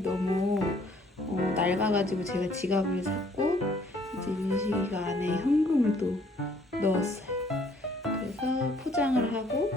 지갑이 너무 어, 낡아가지고 제가 지갑을 샀고 이제 윤식이가 안에 현금을 또 넣었어요. 그래서 포장을 하고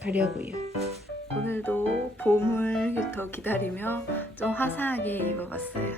가려고요. 오늘도 봄을 더 기다리며 좀 화사하게 입어봤어요.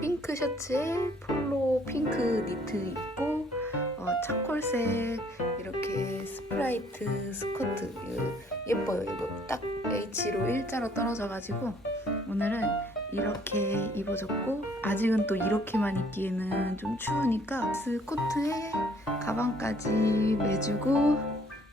핑크 셔츠에 폴로 핑크 니트 입고 어, 차콜색 이렇게 스프라이트 스커트 이거 예뻐요. 이거 딱 H로 일자로 떨어져가지고 오늘은 이렇게 입어줬고 아직은 또 이렇게만 입기에는 좀 추우니까 스코트에 가방까지 매주고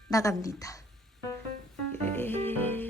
나갑니다. 예.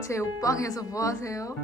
제 옷방에서 뭐 하세요?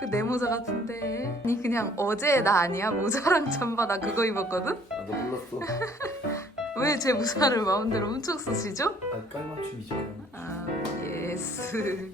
그 내 모자 같은데 아니 그냥 어제 나 아니야? 모자랑 잠바 나 그거 입었거든? 아, 나 몰랐어. 왜 제 모자를 마음대로 훔쳐 쓰시죠? 아, 깔맞춤이지. 깔맞춤. 아 예스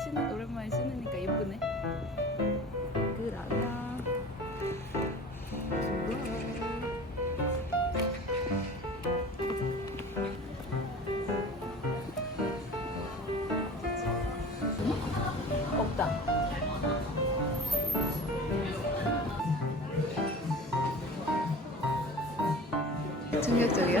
충격적이야?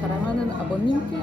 사랑하는 아버님께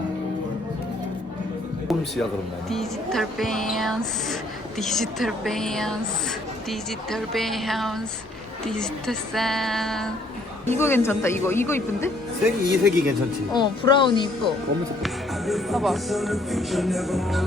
홈시야 그럼 나는. 디지털 밴스 디지털 밴스 디지털 밴스 디지털 산 이거 괜찮다 이거 이거 이쁜데? 색 이색이 괜찮지. 어 브라운이 이뻐 검은색. 봐봐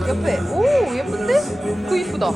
옆에 오 예쁜데? 그거 이쁘다 어.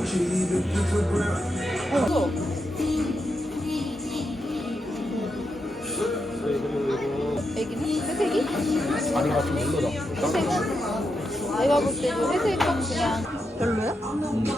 애기는? 회색이? 아니 같은 별로다. 회색은? 내가 볼 때도 회색은 그냥 별로야?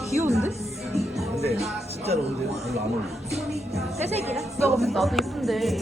귀여운데? 근데 진짜로 근데 별로 안 어울려. 회색이라? 누가 보면 나도 이쁜데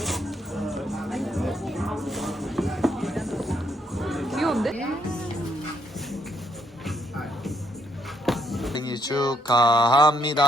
귀여운데? 생일 축하합니다.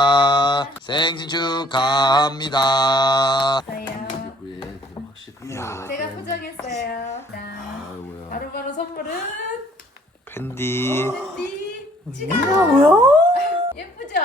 생신 축하합니다. 제가 포장했어요 아이고야. 바로바로 선물은 팬디. 캔디 지갑 뭐야? 예쁘죠?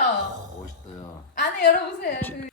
멋있다 야. 안에 열어보세요 그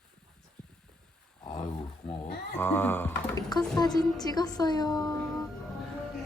아유 고마워. 아. 컷 사진 찍었어요.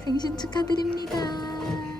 생신 축하드립니다.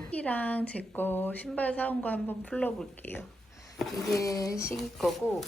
시기랑 제 거 신발 사온 거 한번 풀러볼게요. 이게 시기 거고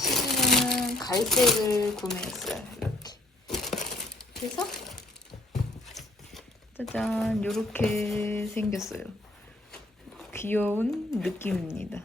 시기는 갈색을 구매했어요. 이렇게. 그래서 짜잔 이렇게 생겼어요. 귀여운 느낌입니다.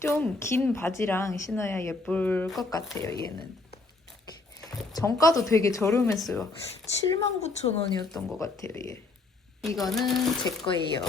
좀 긴 바지랑 신어야 예쁠 것 같아요, 얘는. 정가도 되게 저렴했어요. 79,000원이었던 것 같아요, 얘. 이거는 제 거예요.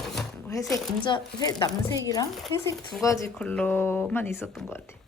회색, 남자, 회, 남색이랑 회색 두 가지 컬러만 있었던 것 같아요.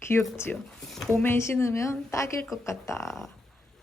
귀엽지요? 봄에 신으면 딱일 것 같다.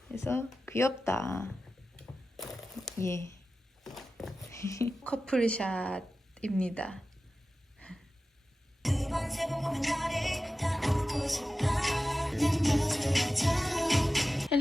그래서 귀엽다. 예. 커플샷입니다.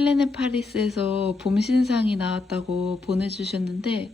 헬레네 파리스에서 봄 신상이 나왔다고 보내주셨는데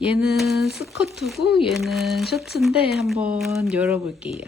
얘는 스커트고 얘는 셔츠인데 한번 열어볼게요.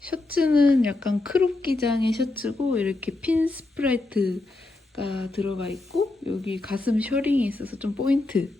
셔츠는 약간 크롭 기장의 셔츠고 이렇게 핀 스프라이트가 들어가 있고 여기 가슴 셔링이 있어서 좀 포인트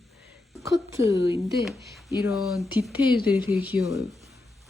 스커트인데 이런 디테일들이 되게 귀여워요.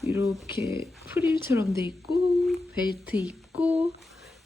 이렇게 프릴처럼 돼 있고 벨트 있고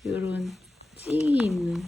이런 찡이 있는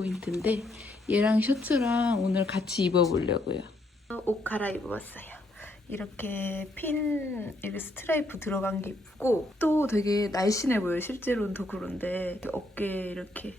포인트인데 얘랑 셔츠랑 오늘 같이 입어보려고요. 옷 갈아입어봤어요. 이렇게 핀 이렇게 스트라이프 들어간 게 이쁘고 또 되게 날씬해 보여요. 실제로는 더 그런데 어깨에 이렇게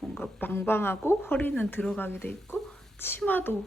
뭔가 방방하고 허리는 들어가게 돼 있고 치마도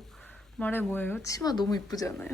말해 뭐예요? 치마 너무 이쁘지 않아요?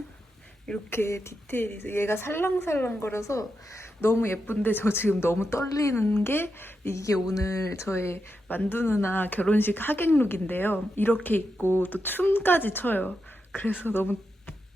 이렇게 디테일이. 얘가 살랑살랑 거려서 너무 예쁜데 저 지금 너무 떨리는 게 이게 오늘 저의 만두 누나 결혼식 하객룩인데요. 이렇게 입고 또 춤까지 춰요. 그래서 너무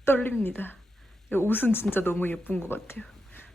떨립니다. 이 옷은 진짜 너무 예쁜 것 같아요.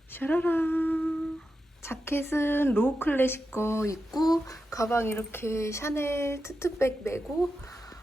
샤라란. 자켓은 로우 클래식 거 입고 가방 이렇게 샤넬 투트백 메고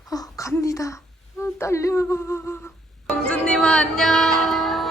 아, 갑니다. 아, 떨려. 공주님 안녕.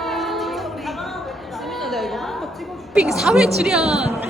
빙 4회 출연.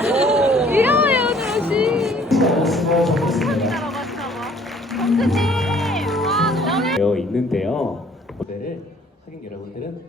귀여워요, 드러시. 되어 있는데요. 모델을 하객 여러분들은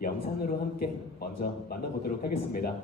영상으로 함께 먼저 만나보도록 하겠습니다.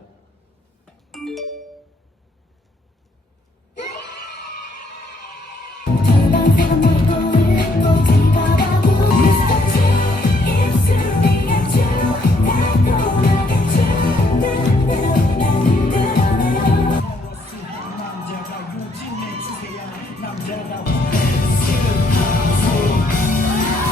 플로팅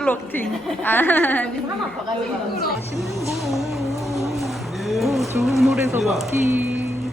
플로팅. 아. 오, 좋은 노래서 먹기.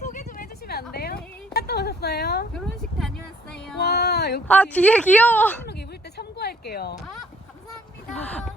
소개 좀 해주시면 안 돼요? 갔다 오셨어요? 결혼식 다녀왔어요. 와 여기 아 뒤에 귀여워. 룩 입을 때 참고할게요. 아, 감사합니다.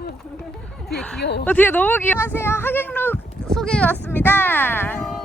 뒤에 귀여워. 어, 뒤에 너무 귀여워. 안녕하세요. 하객룩 소개해 왔습니다.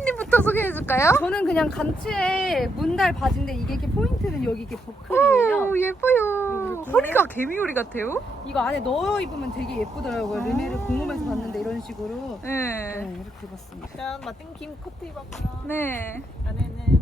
피디님부터 소개해 줄까요? 저는 그냥 감치의 문달 바지인데 이게 이렇게 포인트는 여기 이렇게 버클이에요. 오, 예뻐요. 이렇게. 허리가 개미허리 같아요. 이거 안에 넣어 입으면 되게 예쁘더라고요. 르메르 공홈에서 봤는데 이런 식으로. 네. 네, 이렇게 입었습니다. 짠 마틴킴 코트 입었고요. 네. 안에는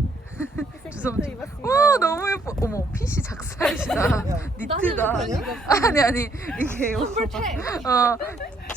회색 죄송합니다. 코트 입었습니다. 와 너무 예뻐. 어머 핏이 작살이다. 니트다. 아니 아니 이게 어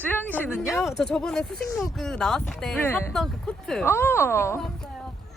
주영 씨는요? 저 저번에 수식로그 나왔을 때 네. 샀던 그 코트. 어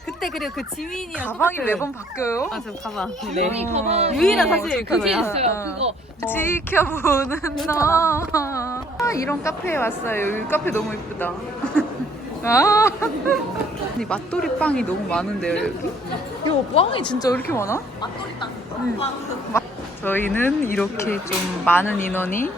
그때 그리고 그 지민이랑 가방이 똑같은- 매번 바뀌어요. 아, 저 가방. 네. 네. 가방. 유일한 어, 사실 좋다, 그게 좋다. 있어요. 어. 그거. 지켜보는 너. 아, 이런 카페에 왔어요. 이 카페 너무 예쁘다. 아. 이 맛돌이 빵이 너무 많은데요, 여기? 야, 빵이 진짜 왜 이렇게 많아? 맛돌이 빵. 저희는 이렇게 좀 많은 인원이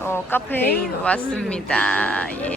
어, 카페에 왔습니다. 예.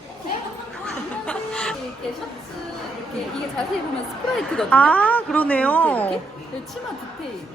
이렇게 셔츠 이렇게 이게 자세히 보면 스프라이트거든요. 아, 그러네요. 이렇게 이렇게 치마 디테일.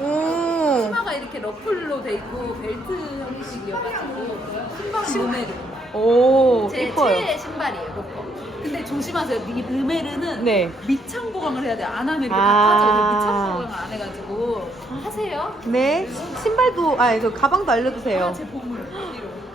오. 치마가 이렇게 러플로 돼 있고 벨트 형식이어가지고 신발은 르메르. 오, 제 예뻐요. 최애 신발이에요, 로퍼. 근데 조심하세요. 이 르메르는 네. 밑창 보강을 해야 돼요. 안 하면 이렇게 아. 바꿔져. 밑창 보강을 안 해가지고 하세요. 네. 신발도 아, 저 가방도 알려주세요. 아, 제 보물.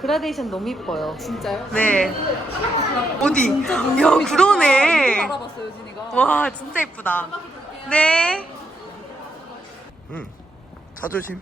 그라데이션 너무 이뻐요. 진짜요? 네. 어디? 야, 그러네. 알아봤어요, 진이가. 와, 진짜 예쁘다. 네. 응. 자존심.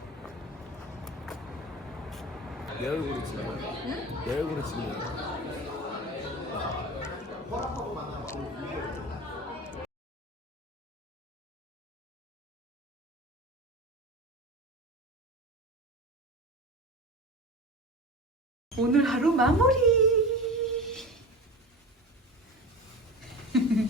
내 얼굴이 지금. 내 얼굴이 지금. 오늘 하루 마무리.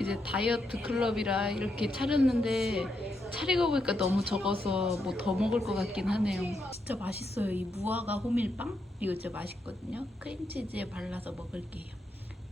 이제 다이어트 클럽이라 이렇게 차렸는데 차리고 보니까 너무 적어서 뭐 더 먹을 것 같긴 하네요. 진짜 맛있어요. 이 무화과 호밀빵 이거 진짜 맛있거든요. 크림치즈에 발라서 먹을게요.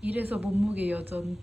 이래서 몸무게 여전.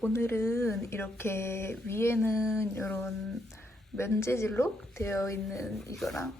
오늘은 이렇게 위에는 이런 면재질로 되어 있는 이거랑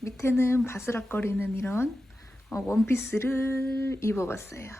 밑에는 바스락거리는 이런 어, 원피스를 입어봤어요.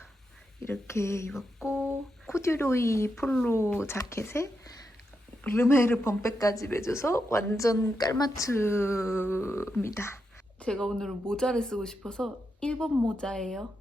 이렇게 입었고 코듀로이 폴로 자켓에 르메르 범백까지 매줘서 완전 깔맞춤입니다. 제가 오늘은 모자를 쓰고 싶어서 1번 모자예요.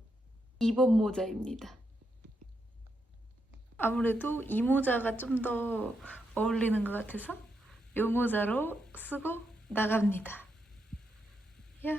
2번 모자입니다. 아무래도 이 모자가 좀 더 어울리는 것 같아서 이 모자로 쓰고 나갑니다. 야.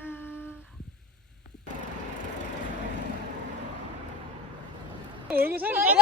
는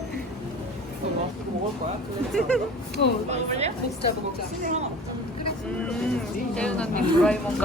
브라이몬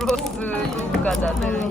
루브 과자들.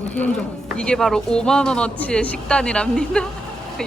이게 바로 5만 원어치의 식단이랍니다.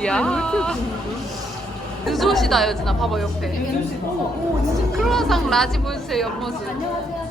야. 느조시다 여진아 봐봐 옆에. 크루아상 라지 보여주세요 옆모습.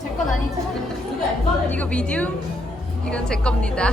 제건 아니죠? 이거 미디움? 이건 제 겁니다.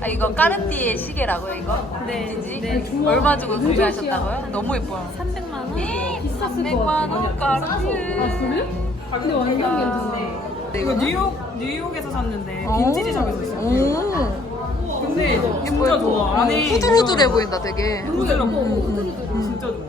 아 이거 까르띠에 시계라고요 이거? 네. 얼마 주고 구매하셨다고요? 너무 예뻐요. 300만 원? 네. 300만 원 까르띠에. 아 그래? 근데 완전 괜찮네. 이거 뉴욕 뉴욕에서 샀는데 어. 빈티지 샵에서 있어요. 오. 근데 진짜 좋아. 안에 후들후들해 보인다 되게. 부드럽고 진짜 좋아.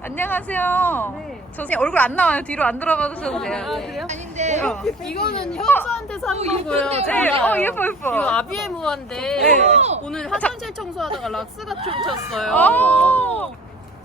안녕하세요. 저 선생님 얼굴 안 나와요. 뒤로 안 들어봐 주셔도 돼요. 아닌데 이거는 현수한테 산 거고요. 네, 어 예뻐 이거 예뻐. 아비에무한데 네. 오늘 화장실 청소하다가 락스가 춤췄어요. 어,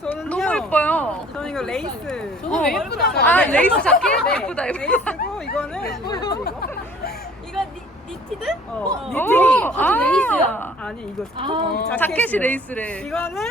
저는요. 너무 예뻐요. 저는 이거 레이스. 저는 왜 예쁘다고 아 레이스 자켓 예쁘다 예쁘다. 레이스고 이거는 이거 니, 니티드? 어, 오, 니트리. 아, 레이스야? 아니 이거 아. 자켓이 레이스래. 이거는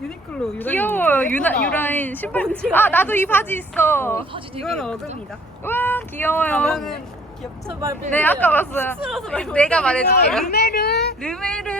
유니클로 유라인. 귀여워요. 유나 유라인 신발. 아 나도 이 바지 있어. 이거는 어금니다. 와 귀여워요. 이거는 귀엽죠 말고. 네 아까 봤어요. 내가 말해줄게. 르메르 르메르.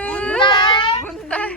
문달 문달.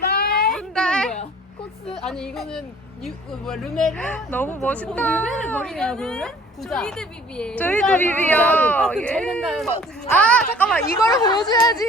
문달. 코스 아니 이거는 유, 어, 뭐야 르메르 너무 멋있다. 르메르 머리네요 그러면? 조이드 비비에 저희도 비비요. 그 예. 저는 다아 잠깐만 이거를 보여줘야지.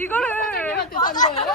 이거를. 선생님한테 산 거예요?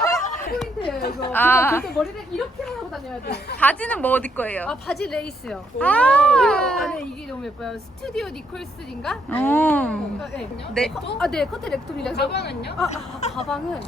포인트예요 이거 아. 그래서 머리를 이렇게만 하고 다녀야 돼 바지는 뭐 어디 거예요? 아 바지 레이스요 아. 안에 이게 너무 예뻐요 스튜디오 니콜슨인가? 음. 아, 네. 네. 아, 네, 커트 렉톰이라서. 가방은요? 아, 아, 가방은.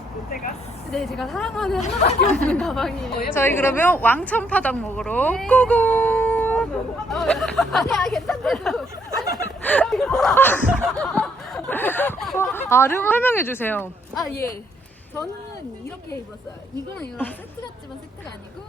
네, 제가 사랑하는 하나밖에 없는 가방이에요. 저희 그러면 왕천파당 먹으러 고고. 아니야, 괜찮대도. 아름 설명해 주세요. 아, 예. 저는 이렇게 입었어요. 이거랑 이거랑 세트 같지만 세트가 아니고,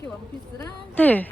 이렇게 원피스랑 네.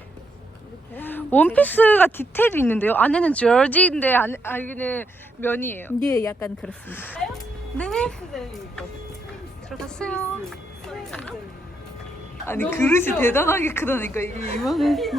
이렇게랑. 원피스가 디테일이 있는데요. 안에는 저지인데 안, 아, 여기는 면이에요. 네, 약간 그렇습니다. 네. 들어갔어요. 아니 그릇이 대단하게 크다니까 이게 이만해.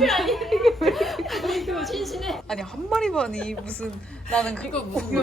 아니 한 마리만이 무슨 나는 그거 무슨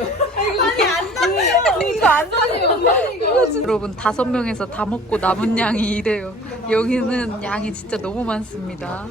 아니 안 나요. 이거 안 나요. 여러분 다섯 명에서 다 먹고 남은 양이 이래요. 여기는 양이 진짜 너무 많습니다.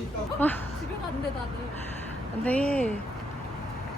네.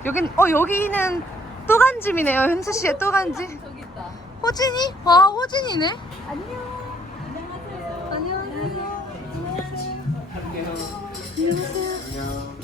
여긴, 어, 여기는 또간집이네요. 현수 씨의 또간집. 저기 있다. 호진이? 와, 호진이네.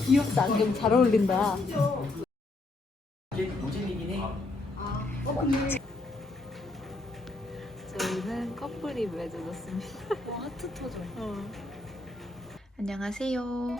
귀엽다. 안경 잘 어울린다. 저희는 커플이 맺어졌습니다. 하트 터져. 안녕하세요.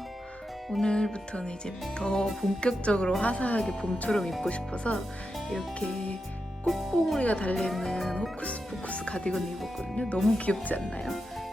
오늘부터는 이제 더 본격적으로 화사하게 봄처럼 입고 싶어서 이렇게 꽃봉오리가 달려있는 호쿠스 포쿠스 가디건을 입었거든요. 너무 귀엽지 않나요?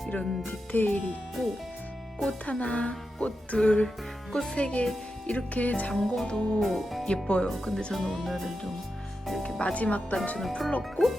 이런 디테일이 있고 꽃 하나, 꽃 둘, 꽃 세 개 이렇게 잠궈도 예뻐요. 근데 저는 오늘은 좀 이렇게 마지막 단추는 풀렀고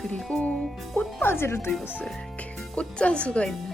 그리고 꽃바지를 또 입었어요. 이렇게 꽃자수가 있는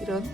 이런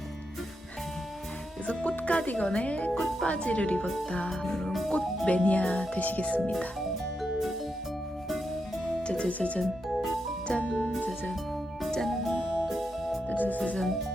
그래서 꽃 가디건에 꽃바지를 입었다. 이런 꽃 매니아 되시겠습니다. 짜자자잔 짠 짜잔 짠 짜자자잔 짠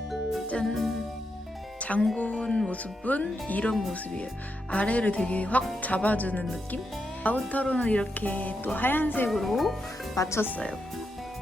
장군 모습은 이런 모습이에요. 아래를 되게 확 잡아주는 느낌? 아우터로는 이렇게 또 하얀색으로 맞췄어요.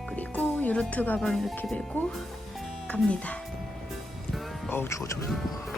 그리고 유로트 가방 이렇게 메고 갑니다. 아우 추워. 맛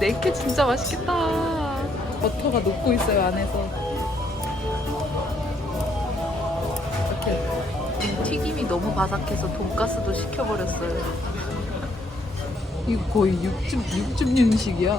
네케 진짜 맛있겠다. 버터가 녹고 있어요, 안에서. 이렇게. 튀김이 너무 바삭해서 돈가스도 시켜버렸어요. 이거 거의 육즙, 육즙 윤식이야.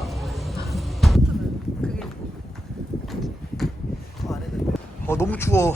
아, 너무 추워.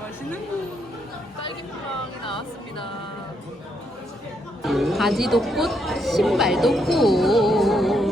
맛있는 거. 딸기빵이 나왔습니다. 음. 바지도 꽃, 신발도 꽃.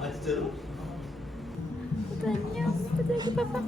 아 진짜로? 안녕. 바지 봐봐.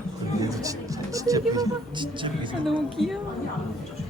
진짜 진짜 어, 진짜 아, 너무 귀여워.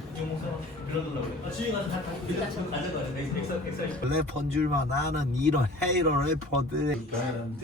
래퍼인 줄만 아는 이런 헤이러 래퍼들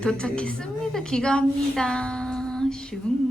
도착했습니다. 귀가합니다. 슝.